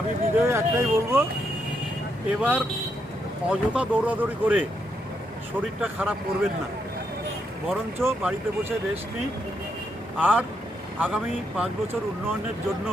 আমি বিজয়ে একটাই বলব, এবার অযথা দৌড়াদৌড়ি করে শরীরটা খারাপ করবেন না। বরঞ্চ বাড়িতে বসে রেস্ট নিন। আর আগামী পাঁচ বছর উন্নয়নের জন্য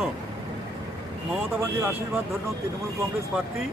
মমতা বাঞ্জির আশীর্বাদ, ধন্য তৃণমূল কংগ্রেস প্রার্থী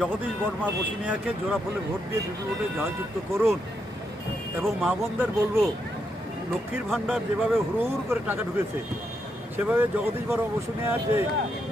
জগদীশ বর্মা বসিনিয়াকে জোড়া ফলে ভোট দিয়ে দুটি ভোটে জয়যুক্ত করুন। এবং মা বোনদের বলব, লক্ষ্মীর ভাণ্ডার যেভাবে হুড় করে টাকা ঢুকেছে সেভাবে জগদীশ বর্মা বসুনিয়ার যে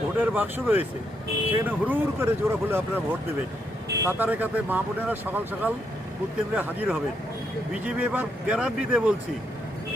ভোটের বাক্স রয়েছে, সেখানে হুড় করে জোড়া ফুলে আপনারা ভোট দেবেন। কাতারে কাতে মা বোনেরা সকাল সকাল ভোট কেন্দ্রে হাজির হবেন। বিজেপি এবার গ্যারান্টিতে বলছি,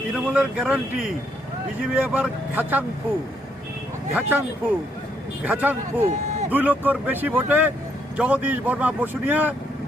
তৃণমূলের গ্যারান্টি বিজেপি এবার ঘ্যাচাংফু ঘ্যাচাংফু ঘ্যাচাংফু। দুই লক্ষর বেশি ভোটে জগদীশ বর্মা বসুনিয়া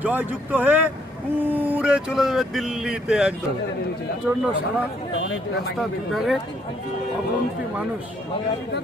জয়যুক্ত হয়ে পুরে চলে যাবে দিল্লিতে একদম। জন্য সারা রাস্তা দুধারে অগন্তি মানুষ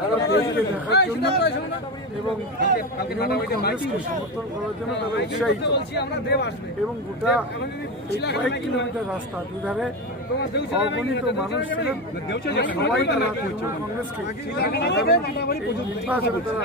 তারা দেশকে দেখার জন্য এবং কংগ্রেসকে সমর্থন করার জন্য তারা উৎসাহিত। এবং গোটা এই কয়েক কিলোমিটার রাস্তা দুধারে অগণিত মানুষ ছিলেন সবাই তারা তৃণমূল কংগ্রেসকে এই নির্বাচনে তারা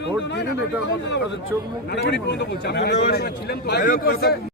ভোট দিলেন এটা আমাদের তাদের চোখ মুখ।